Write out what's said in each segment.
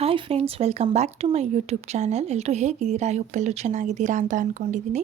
Hi friends welcome back to my YouTube channel ಎಲ್ಲರೂ ಹೇಗಿದ್ದೀರಾ? ಎಲ್ಲರೂ ಚೆನ್ನಾಗಿದ್ದೀರಾ ಅಂತ ಅಂದ್ಕೊಂಡಿದ್ದೀನಿ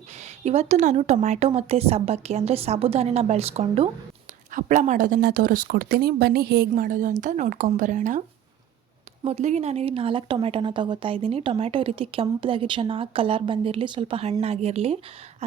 ಇವತ್ತು ನಾನು ಟೊಮ್ಯಾಟೊ ಮತ್ತು ಸಬ್ಬಕ್ಕಿ, ಅಂದರೆ ಸಾಬುದಾನಿನ ಬಳಸ್ಕೊಂಡು ಹಪ್ಪಳ ಮಾಡೋದನ್ನು ತೋರಿಸ್ಕೊಡ್ತೀನಿ. ಬನ್ನಿ ಹೇಗೆ ಮಾಡೋದು ಅಂತ ನೋಡ್ಕೊಂಬರೋಣ ಮೊದಲಿಗೆ ನಾನು ಈ ನಾಲ್ಕು ಟೊಮ್ಯಾಟೊನ ತೊಗೋತಾ ಇದ್ದೀನಿ. ಟೊಮ್ಯಾಟೊ ಈ ರೀತಿ ಕೆಂಪದಾಗಿ ಚೆನ್ನಾಗಿ ಕಲರ್ ಬಂದಿರಲಿ, ಸ್ವಲ್ಪ ಹಣ್ಣಾಗಿರಲಿ,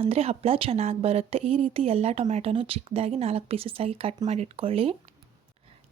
ಅಂದರೆ ಹಪ್ಪಳ ಚೆನ್ನಾಗಿ ಬರುತ್ತೆ. ಈ ರೀತಿ ಎಲ್ಲ ಟೊಮ್ಯಾಟೊನೂ ಚಿಕ್ಕದಾಗಿ ನಾಲ್ಕು ಪೀಸಸ್ಸಾಗಿ ಕಟ್ ಮಾಡಿಟ್ಕೊಳ್ಳಿ.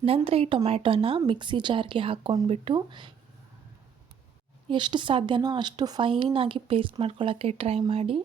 ನಂತರ ಈ ಟೊಮ್ಯಾಟೊನ ಮಿಕ್ಸಿ ಜಾರ್ಗೆ ಹಾಕ್ಕೊಂಡ್ಬಿಟ್ಟು ಎಷ್ಟು ಸಾಧ್ಯನೋ ಅಷ್ಟು ಫೈನಾಗಿ ಪೇಸ್ಟ್ ಮಾಡ್ಕೊಳ್ಳೋಕ್ಕೆ ಟ್ರೈ ಮಾಡಿ.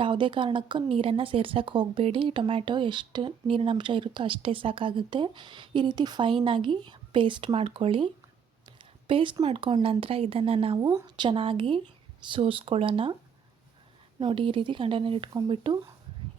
ಯಾವುದೇ ಕಾರಣಕ್ಕೂ ನೀರನ್ನು ಸೇರ್ಸೋಕ್ಕೆ ಹೋಗಬೇಡಿ. ಟೊಮ್ಯಾಟೊ ಎಷ್ಟು ನೀರಿನ ಅಂಶ ಇರುತ್ತೋ ಅಷ್ಟೇ ಸಾಕಾಗುತ್ತೆ. ಈ ರೀತಿ ಫೈನಾಗಿ ಪೇಸ್ಟ್ ಮಾಡ್ಕೊಳ್ಳಿ. ಪೇಸ್ಟ್ ಮಾಡ್ಕೊಂಡ ನಂತರ ಇದನ್ನು ನಾವು ಚೆನ್ನಾಗಿ ಸೋಸ್ಕೊಳ್ಳೋಣ. ನೋಡಿ, ಈ ರೀತಿ ಕಂಟೈನರ್ ಇಟ್ಕೊಂಡ್ಬಿಟ್ಟು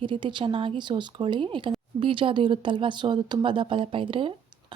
ಈ ರೀತಿ ಚೆನ್ನಾಗಿ ಸೋಸ್ಕೊಳ್ಳಿ. ಯಾಕಂದರೆ ಬೀಜ ಅದು ಇರುತ್ತಲ್ವ ಸೊ ಅದು ತುಂಬ ದಪ್ಪ ದಪ್ಪ ಇದ್ದರೆ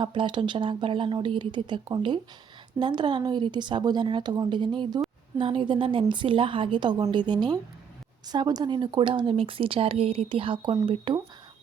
ಹಪ್ಪಳ ಅಷ್ಟೊಂದು ಚೆನ್ನಾಗಿ ಬರೋಲ್ಲ. ನೋಡಿ, ಈ ರೀತಿ ತೆಕ್ಕೊಂಡು. ನಂತರ ನಾನು ಈ ರೀತಿ ಸಾಬುದಾನನ ತೊಗೊಂಡಿದ್ದೀನಿ. ಇದು ನಾನು ಇದನ್ನು ನೆನೆಸಿಲ್ಲ, ಹಾಗೆ ತೊಗೊಂಡಿದ್ದೀನಿ. ಸಾಬುದಾನಿನೂ ಕೂಡ ಒಂದು ಮಿಕ್ಸಿ ಜಾರ್ಗೆ ಈ ರೀತಿ ಹಾಕ್ಕೊಂಡ್ಬಿಟ್ಟು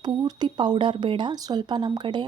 ಪೂರ್ತಿ ಪೌಡರ್ ಬೇಡ. ಸ್ವಲ್ಪ ನಮ್ಮ ಕಡೆ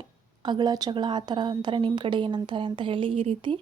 ಅಗಳ ಚಗಳ ಆ ಥರ ಅಂತಾರೆ ನಿಮ್ಮ ಕಡೆ ಏನಂತಾರೆ ಅಂತ ಹೇಳಿ ಈ ರೀತಿ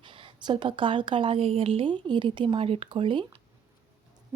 ಸ್ವಲ್ಪ ಕಾಳು ಕಾಳಾಗೆ ಇರಲಿ, ಈ ರೀತಿ ಮಾಡಿಟ್ಕೊಳ್ಳಿ.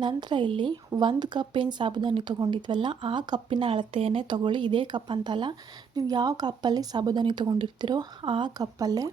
ನಂತರ ಇಲ್ಲಿ ಒಂದು ಕಪ್ ಏನು ಸಾಬುದಾನಿ ತೊಗೊಂಡಿದ್ವಲ್ಲ, ಆ ಕಪ್ಪಿನ ಅಳತೆಯನ್ನೇ ತೊಗೊಳ್ಳಿ. ಇದೇ ಕಪ್ ಅಂತಲ್ಲ, ನೀವು ಯಾವ ಕಪ್ಪಲ್ಲಿ ಸಾಬುದಾನಿ ತೊಗೊಂಡಿರ್ತೀರೋ ಆ ಕಪ್ಪಲ್ಲೇ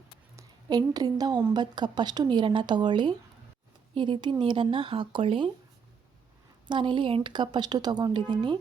ಎಂಟರಿಂದ ಒಂಬತ್ತು ಕಪ್ಪಷ್ಟು ನೀರನ್ನು ತಗೊಳ್ಳಿ. ಈ ರೀತಿ ನೀರನ್ನು ಹಾಕ್ಕೊಳ್ಳಿ. ನಾನಿಲ್ಲಿ ಎಂಟು ಕಪ್ಪಷ್ಟು ತೊಗೊಂಡಿದ್ದೀನಿ.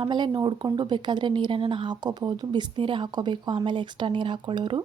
ಆಮೇಲೆ ನೋಡಿಕೊಂಡು ಬೇಕಾದರೆ ನೀರನ್ನು ಹಾಕ್ಕೋಬೋದು. ಬಿಸಿನೀರೇ ಹಾಕೋಬೇಕು ಆಮೇಲೆ ಎಕ್ಸ್ಟ್ರಾ ನೀರು ಹಾಕ್ಕೊಳ್ಳೋರು.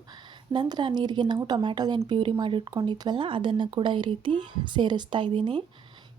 ನಂತರ ನೀರಿಗೆ ನಾವು ಟೊಮ್ಯಾಟೋದೇನು ಪ್ಯೂರಿ ಮಾಡಿ ಇಟ್ಕೊಂಡಿದ್ವಲ್ಲ, ಅದನ್ನು ಕೂಡ ಈ ರೀತಿ ಸೇರಿಸ್ತಾ ಇದ್ದೀನಿ.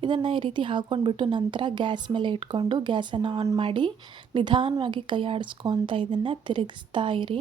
ಇದನ್ನು ಈ ರೀತಿ ಹಾಕ್ಕೊಂಡ್ಬಿಟ್ಟು ನಂತರ ಗ್ಯಾಸ್ ಮೇಲೆ ಇಟ್ಕೊಂಡು ಗ್ಯಾಸನ್ನು ಆನ್ ಮಾಡಿ ನಿಧಾನವಾಗಿ ಕೈ ಆಡಿಸ್ಕೊತ ಇದನ್ನು ತಿರುಗಿಸ್ತಾ ಇರಿ.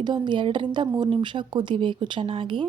ಇದೊಂದು ಎರಡರಿಂದ ಮೂರು ನಿಮಿಷ ಕುದಿಬೇಕು ಚೆನ್ನಾಗಿ.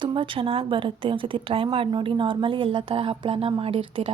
ತುಂಬ ಚೆನ್ನಾಗಿ ಬರುತ್ತೆ. ಒಂದು ಸತಿ ಟ್ರೈ ಮಾಡಿ ನೋಡಿ. ನಾರ್ಮಲಿ ಎಲ್ಲ ಥರ ಹಪ್ಪಳನ ಮಾಡಿರ್ತೀರ?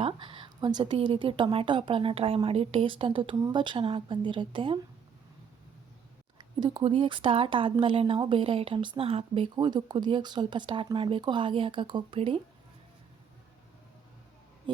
ಒಂದು ಸತಿ ಈ ರೀತಿ ಟೊಮ್ಯಾಟೊ ಹಪ್ಪಳನ ಟ್ರೈ ಮಾಡಿ. ಟೇಸ್ಟ್ ಅಂತೂ ತುಂಬ ಚೆನ್ನಾಗಿ ಬಂದಿರುತ್ತೆ. ಇದು ಕುದಿಯೋಕ್ಕೆ ಸ್ಟಾರ್ಟ್ ಆದಮೇಲೆ ನಾವು ಬೇರೆ ಐಟಮ್ಸ್ನ ಹಾಕಬೇಕು. ಇದು ಕುದಿಯೋಕ್ಕೆ ಸ್ವಲ್ಪ ಸ್ಟಾರ್ಟ್ ಮಾಡಬೇಕು. ಹಾಗೆ ಹಾಕಕ್ಕೆ ಹೋಗ್ಬೇಡಿ.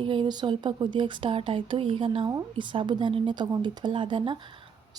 ಈಗ ಇದು ಸ್ವಲ್ಪ ಕುದಿಯೋಕ್ಕೆ ಸ್ಟಾರ್ಟ್ ಆಯಿತು. ಈಗ ನಾವು ಈ ಸಾಬುದಾನಿನೇ ತೊಗೊಂಡಿದ್ವಲ್ಲ, ಅದನ್ನು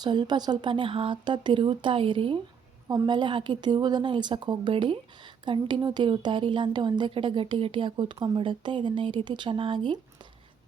ಸ್ವಲ್ಪ ಸ್ವಲ್ಪನೇ ಹಾಕ್ತಾ ತಿರುಗುತ್ತಾ ಇರಿ. ಒಮ್ಮೆಲೆ ಹಾಕಿ ತಿರುವುದನ್ನು ನಿಲ್ಸಕ್ಕೆ ಹೋಗಬೇಡಿ. ಕಂಟಿನ್ಯೂ ತಿರುಗುತ್ತಾ ಇರಿ. ಇಲ್ಲಾಂದರೆ ಒಂದೇ ಕಡೆ ಗಟ್ಟಿ ಗಟ್ಟಿಯಾಗಿ ಕೂತ್ಕೊಂಡ್ಬಿಡುತ್ತೆ. ಇದನ್ನು ಈ ರೀತಿ ಚೆನ್ನಾಗಿ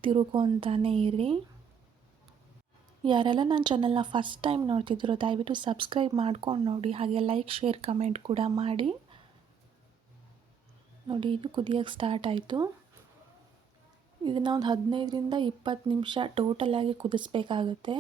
ತಿರುಕೊತಾನೇ ಇರಿ. ಯಾರೆಲ್ಲ ನನ್ನ ಚಾನಲ್ನ ಫಸ್ಟ್ ಟೈಮ್ ನೋಡ್ತಿದ್ರು ದಯವಿಟ್ಟು ಸಬ್ಸ್ಕ್ರೈಬ್ ಮಾಡ್ಕೊಂಡು ನೋಡಿ. ಹಾಗೆ ಲೈಕ್ ಶೇರ್ ಕಮೆಂಟ್ ಕೂಡ ಮಾಡಿ. ನೋಡಿ, ಇದು ಕುದಿಯೋಕ್ಕೆ ಸ್ಟಾರ್ಟ್ ಆಯಿತು. ಇದನ್ನು ಒಂದು ಹದಿನೈದರಿಂದ ಇಪ್ಪತ್ತು ನಿಮಿಷ ಟೋಟಲಾಗಿ ಕುದಿಸ್ಬೇಕಾಗುತ್ತೆ.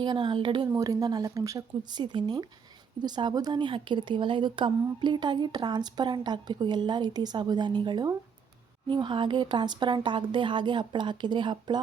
ಈಗ ನಾನು ಆಲ್ರೆಡಿ ಒಂದು ಮೂರಿಂದ ನಾಲ್ಕು ನಿಮಿಷ ಕುದಿಸಿದ್ದೀನಿ ಇದು ಸಾಬುದಾನಿ ಹಾಕಿರ್ತೀವಲ್ಲ, ಇದು ಕಂಪ್ಲೀಟಾಗಿ ಟ್ರಾನ್ಸ್ಪರೆಂಟ್ ಆಗಬೇಕು ಎಲ್ಲ ರೀತಿ ಸಾಬುದಾನಿಗಳು. ನೀವು ಹಾಗೆ ಟ್ರಾನ್ಸ್ಪರೆಂಟ್ ಆಗದೆ ಹಾಗೆ ಹಪ್ಪಳ ಹಾಕಿದರೆ ಹಪ್ಪಳ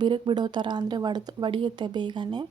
ಬಿರುಕು ಬಿಡೋ ಥರ ಅಂದರೆ ಒಡೆದು ಒಡೆಯುತ್ತೆ ಬೇಗನೆ.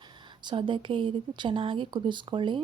ಸೊ ಅದಕ್ಕೆ ಈ ರೀತಿ ಚೆನ್ನಾಗಿ ಕುದಿಸ್ಕೊಳ್ಳಿ.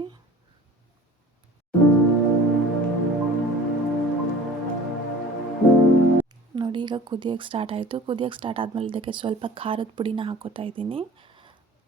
ನೋಡಿ, ಈಗ ಕುದಿಯೋಕ್ಕೆ ಸ್ಟಾರ್ಟ್ ಆಯಿತು. ಕುದಿಯೋಕ್ಕೆ ಸ್ಟಾರ್ಟ್ ಆದಮೇಲೆ ಇದಕ್ಕೆ ಸ್ವಲ್ಪ ಖಾರದ ಪುಡಿನ ಹಾಕೋತಾ ಇದ್ದೀನಿ.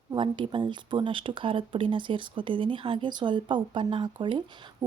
ಒನ್ ಟೀಪಲ್ ಸ್ಪೂನಷ್ಟು ಖಾರದ ಪುಡಿನ ಸೇರಿಸ್ಕೊತಿದ್ದೀನಿ. ಹಾಗೆ ಸ್ವಲ್ಪ ಉಪ್ಪನ್ನು ಹಾಕ್ಕೊಳ್ಳಿ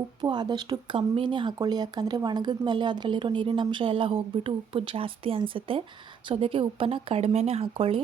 ಉಪ್ಪು ಆದಷ್ಟು ಕಮ್ಮಿನೇ ಹಾಕ್ಕೊಳ್ಳಿ ಯಾಕಂದರೆ ಒಣಗಿದ ಮೇಲೆ ಅದರಲ್ಲಿರೋ ನೀರಿನ ಅಂಶ ಎಲ್ಲ ಹೋಗಿಬಿಟ್ಟು ಉಪ್ಪು ಜಾಸ್ತಿ ಅನಿಸುತ್ತೆ. ಸೊ ಅದಕ್ಕೆ ಉಪ್ಪನ್ನು ಕಡಿಮೆನೇ ಹಾಕ್ಕೊಳ್ಳಿ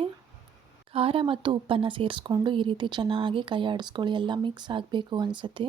ಖಾರ ಮತ್ತು ಉಪ್ಪನ್ನು ಸೇರಿಸ್ಕೊಂಡು ಈ ರೀತಿ ಚೆನ್ನಾಗಿ ಕೈ ಆಡಿಸ್ಕೊಳ್ಳಿ. ಎಲ್ಲ ಮಿಕ್ಸ್ ಆಗಬೇಕು ಅನಿಸುತ್ತೆ.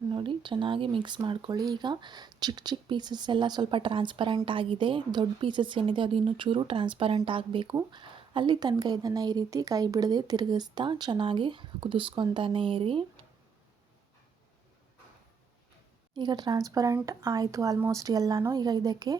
ನೋಡಿ, ಚೆನ್ನಾಗಿ ಮಿಕ್ಸ್ ಮಾಡ್ಕೊಳ್ಳಿ. ಈಗ ಚಿಕ್ಕ ಚಿಕ್ಕ ಪೀಸಸ್ ಎಲ್ಲ ಸ್ವಲ್ಪ ಟ್ರಾನ್ಸ್ಪರೆಂಟ್ ಆಗಿದೆ. ದೊಡ್ಡ ಪೀಸಸ್ ಏನಿದೆ ಅದು ಇನ್ನೂ ಚೂರು ಟ್ರಾನ್ಸ್ಪರೆಂಟ್ ಆಗಬೇಕು. ಅಲ್ಲಿ ತನಕ ಇದನ್ನು ಈ ರೀತಿ ಕೈ ಬಿಡದೆ ತಿರುಗಿಸ್ತಾ ಚೆನ್ನಾಗಿ ಕುದಿಸ್ಕೊತಾನೆ ಇರಿ. ಈಗ ಟ್ರಾನ್ಸ್ಪರೆಂಟ್ ಆಯಿತು ಆಲ್ಮೋಸ್ಟ್ ಎಲ್ಲನೂ. ಈಗ ಇದಕ್ಕೆ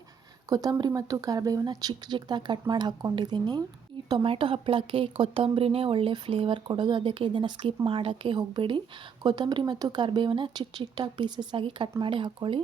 ಕೊತ್ತಂಬರಿ ಮತ್ತು ಕರಿಬೇವನ್ನ ಚಿಕ್ಕ ಚಿಕ್ಕದಾಗಿ ಕಟ್ ಮಾಡಿ ಹಾಕ್ಕೊಂಡಿದ್ದೀನಿ. ಈ ಟೊಮ್ಯಾಟೊ ಹಪ್ಪಳಕ್ಕೆ ಕೊತ್ತಂಬರಿನೇ ಒಳ್ಳೆ ಫ್ಲೇವರ್ ಕೊಡೋದು. ಅದಕ್ಕೆ ಇದನ್ನು ಸ್ಕಿಪ್ ಮಾಡೋಕ್ಕೆ ಹೋಗಬೇಡಿ. ಕೊತ್ತಂಬರಿ ಮತ್ತು ಕರಿಬೇವನ್ನ ಚಿಕ್ಕ ಚಿಕ್ಕದಾಗಿ ಪೀಸಸ್ ಆಗಿ ಕಟ್ ಮಾಡಿ ಹಾಕ್ಕೊಳ್ಳಿ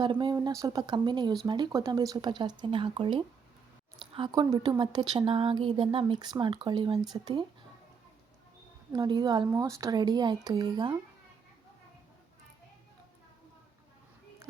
ಕರಿಬೇವನ್ನ ಸ್ವಲ್ಪ ಕಮ್ಮಿನೇ ಯೂಸ್ ಮಾಡಿ. ಕೊತ್ತಂಬರಿ ಸ್ವಲ್ಪ ಜಾಸ್ತಿನೇ ಹಾಕ್ಕೊಳ್ಳಿ ಹಾಕ್ಕೊಂಡ್ಬಿಟ್ಟು ಮತ್ತೆ ಚೆನ್ನಾಗಿ ಇದನ್ನು ಮಿಕ್ಸ್ ಮಾಡ್ಕೊಳ್ಳಿ ಒಂದು ಸತಿ ನೋಡಿ, ಇದು ಆಲ್ಮೋಸ್ಟ್ ರೆಡಿ ಆಯಿತು ಈಗ.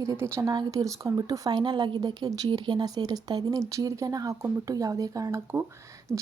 ಈ ರೀತಿ ಚೆನ್ನಾಗಿ ತಿರ್ಸ್ಕೊಂಡ್ಬಿಟ್ಟು ಫೈನಲ್ ಆಗಿ ಇದಕ್ಕೆ ಜೀರಿಗೆನ ಸೇರಿಸ್ತಾ ಇದ್ದೀನಿ. ಜೀರಿಗೆನ ಹಾಕ್ಕೊಂಡ್ಬಿಟ್ಟು ಯಾವುದೇ ಕಾರಣಕ್ಕೂ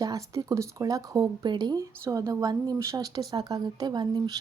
ಜಾಸ್ತಿ ಕುದಿಸ್ಕೊಳ್ಳೋಕೆ ಹೋಗಬೇಡಿ. ಸೊ ಅದು ಒಂದು ನಿಮಿಷ ಅಷ್ಟೇ ಸಾಕಾಗುತ್ತೆ. ಒಂದು ನಿಮಿಷ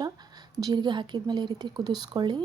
ಜೀರಿಗೆ ಹಾಕಿದ ಮೇಲೆ ಈ ರೀತಿ ಕುದಿಸ್ಕೊಳ್ಳಿ.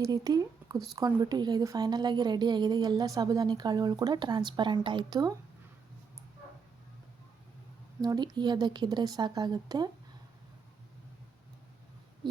ಈ ರೀತಿ ಕುದಿಸ್ಕೊಂಡ್ಬಿಟ್ಟು ಈಗ ಇದು ಫೈನಲ್ ಆಗಿ ರೆಡಿ ಆಗಿದೆ. ಎಲ್ಲ ಸಾಬುದಾನಿ ಕಾಳುಗಳು ಕೂಡ ಟ್ರಾನ್ಸ್ಪರೆಂಟ್ ಆಯಿತು. ನೋಡಿ, ಈ ಹದಕ್ಕಿದ್ರೆ ಸಾಕಾಗುತ್ತೆ.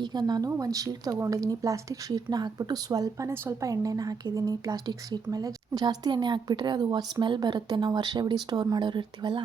ಈಗ ನಾನು ಒಂದು ಶೀಟ್ ತೊಗೊಂಡಿದ್ದೀನಿ. ಪ್ಲಾಸ್ಟಿಕ್ ಶೀಟ್ನ ಹಾಕ್ಬಿಟ್ಟು ಸ್ವಲ್ಪನೇ ಸ್ವಲ್ಪ ಎಣ್ಣೆನ ಹಾಕಿದ್ದೀನಿ. ಪ್ಲಾಸ್ಟಿಕ್ ಶೀಟ್ ಮೇಲೆ ಜಾಸ್ತಿ ಎಣ್ಣೆ ಹಾಕಿಬಿಟ್ರೆ ಅದು ಸ್ಮೆಲ್ ಬರುತ್ತೆ. ನಾವು ವರ್ಷವಿಡೀ ಸ್ಟೋರ್ ಮಾಡೋರು ಇರ್ತೀವಲ್ಲ.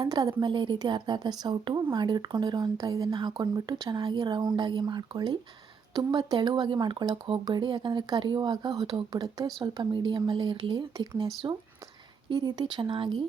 ನಂತರ ಅದ್ರ ಮೇಲೆ ಈ ರೀತಿ ಅರ್ಧ ಅರ್ಧ ಸೌಟು ಮಾಡಿಟ್ಕೊಂಡಿರೋವಂಥ ಇದನ್ನು ಹಾಕ್ಕೊಂಡ್ಬಿಟ್ಟು ಚೆನ್ನಾಗಿ ರೌಂಡಾಗಿ ಮಾಡ್ಕೊಳ್ಳಿ. ತುಂಬ ತೆಳುವಾಗಿ ಮಾಡ್ಕೊಳ್ಳೋಕೆ ಹೋಗಬೇಡಿ, ಯಾಕಂದರೆ ಕರಿಯುವಾಗ ಹೊತ್ತೋಗ್ಬಿಡುತ್ತೆ ಸ್ವಲ್ಪ ಮೀಡಿಯಮಲ್ಲೇ ಇರಲಿ ಥಿಕ್ನೆಸ್ಸು ಈ ರೀತಿ ಚೆನ್ನಾಗಿ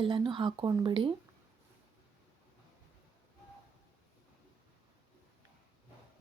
ಎಲ್ಲನೂ ಹಾಕ್ಕೊಂಡ್ಬಿಡಿ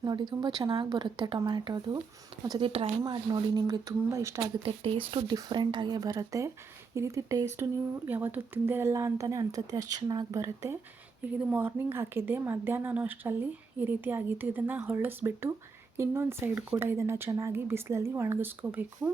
ನೋಡಿ, ತುಂಬ ಚೆನ್ನಾಗಿ ಬರುತ್ತೆ ಟೊಮ್ಯಾಟೋದು. ಒಂದ್ಸತಿ ಟ್ರೈ ಮಾಡಿ ನೋಡಿ, ನಿಮಗೆ ತುಂಬ ಇಷ್ಟ ಆಗುತ್ತೆ ಟೇಸ್ಟು ಡಿಫ್ರೆಂಟಾಗೇ ಬರುತ್ತೆ. ಈ ರೀತಿ ಟೇಸ್ಟು ನೀವು ಯಾವತ್ತೂ ತಿಂದಿರಲ್ಲ ಅಂತಲೇ ಅನಿಸುತ್ತೆ, ಅಷ್ಟು ಚೆನ್ನಾಗಿ ಬರುತ್ತೆ. ಈಗ ಇದು ಮಾರ್ನಿಂಗ್ ಹಾಕಿದ್ದೆ, ಮಧ್ಯಾಹ್ನ ಅಷ್ಟರಲ್ಲಿ ಈ ರೀತಿ ಆಗಿತ್ತು. ಇದನ್ನು ಹೊಳ್ಳಿಸ್ಬಿಟ್ಟು ಇನ್ನೊಂದು ಸೈಡ್ ಕೂಡ ಇದನ್ನು ಚೆನ್ನಾಗಿ ಬಿಸಿಲಲ್ಲಿ ಒಣಗಿಸ್ಕೋಬೇಕು.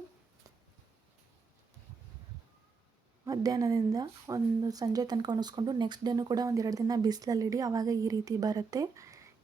ಮಧ್ಯಾಹ್ನದಿಂದ ಒಂದು ಸಂಜೆ ತನಕ ಒಣಗಿಸ್ಕೊಂಡು ನೆಕ್ಸ್ಟ್ ಡೇನೂ ಕೂಡ ಒಂದು ಎರಡು ದಿನ ಬಿಸಿಲಲ್ಲಿಡಿ ಆವಾಗ ಈ ರೀತಿ ಬರುತ್ತೆ.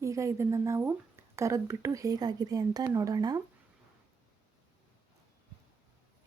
ಈಗ ಇದನ್ನು ನಾವು ಕರೆದ್ಬಿಟ್ಟು ಹೇಗಾಗಿದೆ ಅಂತ ನೋಡೋಣ.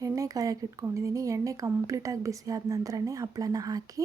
ಎಣ್ಣೆ ಕಾಯಕ್ಕೆ ಇಟ್ಕೊಂಡಿದ್ದೀನಿ ಎಣ್ಣೆ ಕಂಪ್ಲೀಟಾಗಿ ಬಿಸಿ ಆದ ನಂತರನೇ ಹಪ್ಪಳನ ಹಾಕಿ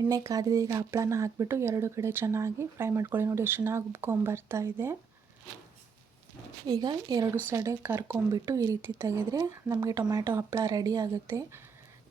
ಎಣ್ಣೆ ಕಾದಿದೆ ಈಗ ಹಪ್ಪಳನ ಹಾಕಿಬಿಟ್ಟು ಎರಡು ಕಡೆ ಚೆನ್ನಾಗಿ ಫ್ರೈ ಮಾಡ್ಕೊಳ್ಳಿ ನೋಡಿ, ಎಷ್ಟು ಚೆನ್ನಾಗಿ ಉಬ್ಕೊಂಬರ್ತಾ ಇದೆ. ಈಗ ಎರಡು ಸೈಡೆ ಕರ್ಕೊಂಬಿಟ್ಟು ಈ ರೀತಿ ತೆಗೆದ್ರೆ ನಮಗೆ ಟೊಮ್ಯಾಟೊ ಹಪ್ಪಳ ರೆಡಿ ಆಗುತ್ತೆ.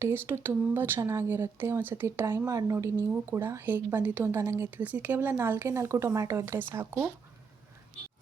ಟೇಸ್ಟು ತುಂಬ ಚೆನ್ನಾಗಿರುತ್ತೆ. ಒಂದು ಸತಿ ಟ್ರೈ ಮಾಡಿ ನೋಡಿ, ನೀವು ಕೂಡ ಹೇಗೆ ಬಂದಿತ್ತು ಅಂತ ನನಗೆ ತಿಳಿಸಿ. ಕೇವಲ ನಾಲ್ಕೇ ನಾಲ್ಕು ಟೊಮ್ಯಾಟೊ ಇದ್ದರೆ ಸಾಕು.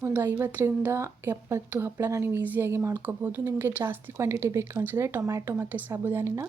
ಒಂದು ಐವತ್ತರಿಂದ ಎಪ್ಪತ್ತು ಹಪ್ಪಳನ ನೀವು ಈಸಿಯಾಗಿ ಮಾಡ್ಕೋಬೋದು. ನಿಮಗೆ ಜಾಸ್ತಿ ಕ್ವಾಂಟಿಟಿ ಬೇಕು ಅನಿಸಿದ್ರೆ ಟೊಮ್ಯಾಟೊ ಮತ್ತು ಸಾಬುದಾನಿನ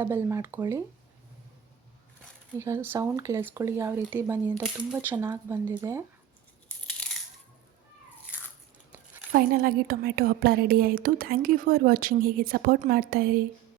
ಡಬಲ್ ಮಾಡ್ಕೊಳ್ಳಿ. ಈಗ ಸೌಂಡ್ ಕೇಳಿಸ್ಕೊಳ್ಳಿ, ಯಾವ ರೀತಿ ಬಂದಿದೆ ಅಂತ ತುಂಬ ಚೆನ್ನಾಗಿ ಬಂದಿದೆ. ಫೈನಲ್ ಆಗಿ ಟೊಮೆಟೊ ಹಪ್ಪಳ ರೆಡಿ ಆಯಿತು. ಥ್ಯಾಂಕ್ ಯು ಫಾರ್ ವಾಚಿಂಗ್ ಹೀಗೆ ಸಪೋರ್ಟ್ ಮಾಡ್ತಾಯಿರಿ